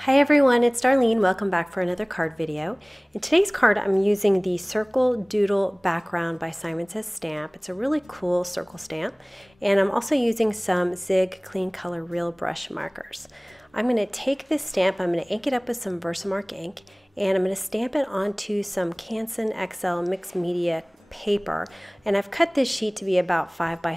Hi everyone, it's Darlene. Welcome back for another card video. In today's card, I'm using the Circle Doodle background by Simon Says Stamp. It's a really cool circle stamp. And I'm also using some Zig Clean Color Real Brush markers. I'm going to take this stamp, I'm going to ink it up with some Versamark ink, and I'm going to stamp it onto some Canson XL mixed media paper and I've cut this sheet to be about 5 by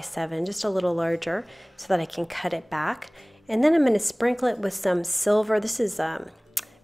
7 just a little larger so that I can cut it back and then I'm going to sprinkle it with some silver. This is um,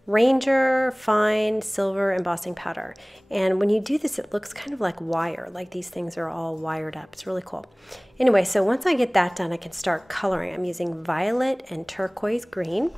Ranger Fine Silver Embossing Powder. And when you do this, it looks kind of like wire, like these things are all wired up. It's really cool. Anyway, so once I get that done, I can start coloring. I'm using violet and turquoise green.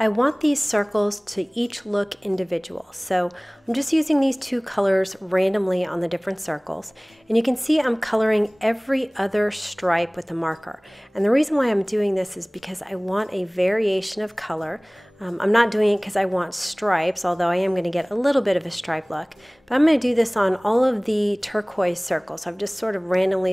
I want these circles to each look individual. So I'm just using these two colors randomly on the different circles. And you can see I'm coloring every other stripe with a marker. And the reason why I'm doing this is because I want a variation of color. Um, I'm not doing it because I want stripes, although I am going to get a little bit of a stripe look. But I'm going to do this on all of the turquoise circles. So I've just sort of randomly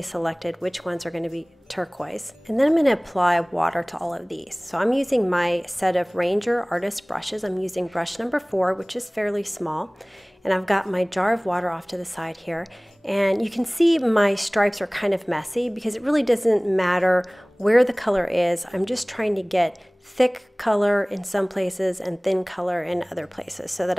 selected which ones are going to be turquoise. And then I'm going to apply water to all of these. So I'm using my set of Ranger Artist brushes. I'm using brush number four, which is fairly small. And I've got my jar of water off to the side here. And you can see my stripes are kind of messy because it really doesn't matter where the color is. I'm just trying to get thick color in some places and thin color in other places so that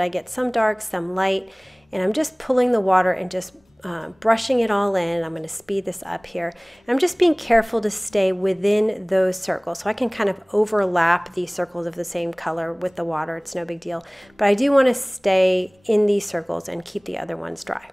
I get some dark, some light, and I'm just pulling the water and just uh, brushing it all in. I'm going to speed this up here. And I'm just being careful to stay within those circles. So I can kind of overlap these circles of the same color with the water. It's no big deal. But I do want to stay in these circles and keep the other ones dry.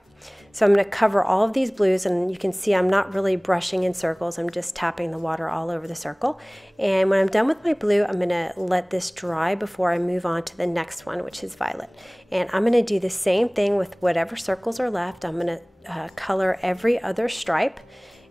So I'm going to cover all of these blues and you can see I'm not really brushing in circles. I'm just tapping the water all over the circle. And when I'm done with my blue, I'm going to let this dry before I move on to the next one, which is violet. And I'm going to do the same thing with whatever circles are left. I'm going to uh, color every other stripe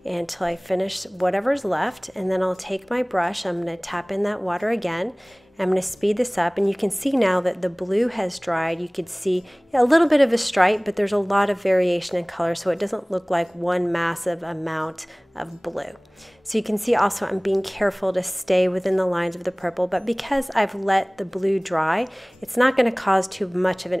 until I finish whatever's left and then I'll take my brush, I'm going to tap in that water again I'm going to speed this up and you can see now that the blue has dried. You can see a little bit of a stripe, but there's a lot of variation in color so it doesn't look like one massive amount of blue. So you can see also I'm being careful to stay within the lines of the purple, but because I've let the blue dry, it's not going to cause too much of an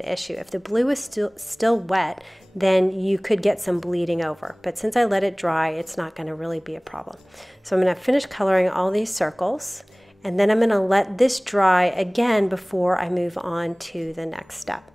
issue. If the blue is still, still wet, then you could get some bleeding over. But since I let it dry, it's not going to really be a problem. So I'm going to finish coloring all these circles. And then I'm going to let this dry again before I move on to the next step.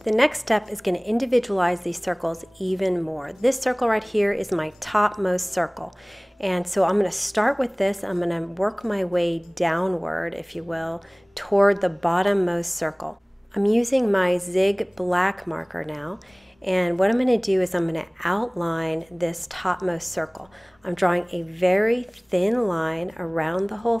The next step is going to individualize these circles even more. This circle right here is my topmost circle. And so I'm going to start with this. I'm going to work my way downward, if you will, toward the bottommost circle. I'm using my Zig black marker now. And what I'm going to do is I'm going to outline this topmost circle. I'm drawing a very thin line around the whole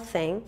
thing.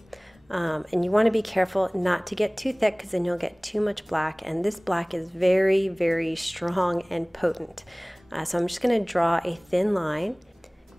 Um, and you want to be careful not to get too thick because then you'll get too much black. And this black is very, very strong and potent. Uh, so I'm just going to draw a thin line.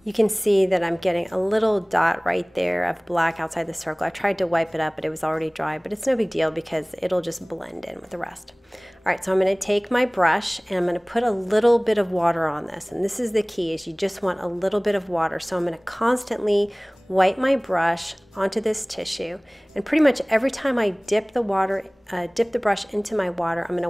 You can see that I'm getting a little dot right there of black outside the circle. I tried to wipe it up, but it was already dry, but it's no big deal because it'll just blend in with the rest. All right, so I'm gonna take my brush and I'm gonna put a little bit of water on this. And this is the key, is you just want a little bit of water. So I'm gonna constantly wipe my brush onto this tissue. And pretty much every time I dip the water, uh, dip the brush into my water, I'm gonna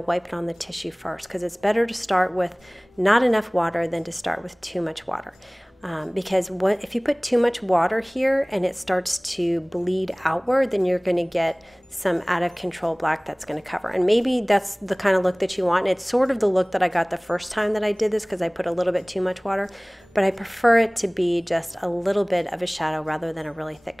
wipe it on the tissue first because it's better to start with not enough water than to start with too much water. Um, because what if you put too much water here and it starts to bleed outward, then you're going to get some out of control black that's going to cover. And maybe that's the kind of look that you want. And it's sort of the look that I got the first time that I did this because I put a little bit too much water, but I prefer it to be just a little bit of a shadow rather than a really thick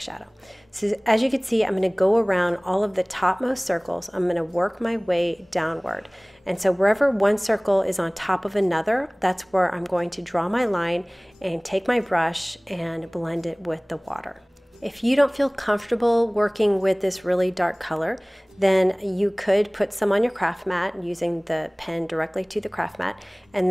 shadow. So as you can see, I'm going to go around all of the topmost circles. I'm going to work my way downward. And so wherever one circle is on top of another, that's where I'm going to draw my line and take my brush and blend it with the water. If you don't feel comfortable working with this really dark color, then you could put some on your craft mat using the pen directly to the craft mat and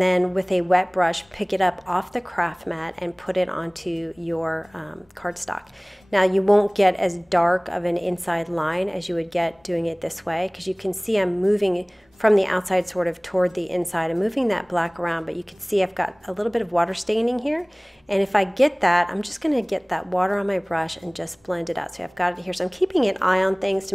then with a wet brush pick it up off the craft mat and put it onto your um, cardstock. Now you won't get as dark of an inside line as you would get doing it this way because you can see I'm moving from the outside sort of toward the inside. I'm moving that black around, but you can see I've got a little bit of water staining here. And if I get that, I'm just gonna get that water on my brush and just blend it out. So I've got it here. So I'm keeping an eye on things to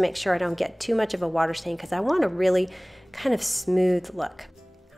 make sure I don't get too much of a water stain because I want a really kind of smooth look.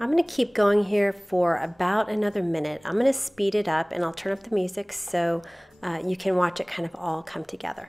I'm gonna keep going here for about another minute. I'm gonna speed it up and I'll turn up the music so uh, you can watch it kind of all come together.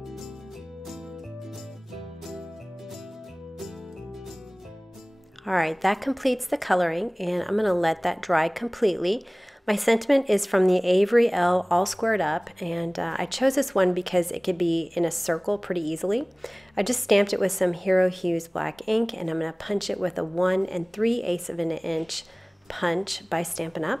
All right, that completes the coloring and I'm gonna let that dry completely. My sentiment is from the Avery Elle All Squared Up and uh, I chose this one because it could be in a circle pretty easily. I just stamped it with some Hero Hues black ink and I'm gonna punch it with a one and three eighths of an inch punch by Stampin' Up.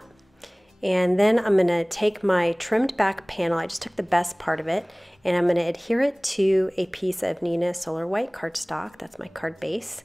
And then I'm gonna take my trimmed back panel, I just took the best part of it, and I'm gonna adhere it to a piece of Neenah Solar White cardstock, that's my card base.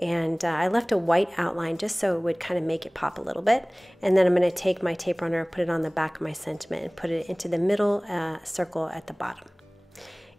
And uh, I left a white outline just so it would kind of make it pop a little bit. And then I'm going to take my tape runner, put it on the back of my sentiment, and put it into the middle uh, circle at the bottom.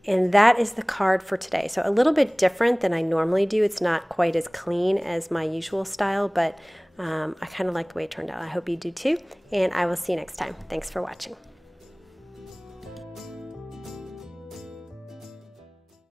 And that is the card for today. So a little bit different than I normally do. It's not quite as clean as my usual style, but um, I kind of like the way it turned out. I hope you do too. And I will see you next time. Thanks for watching.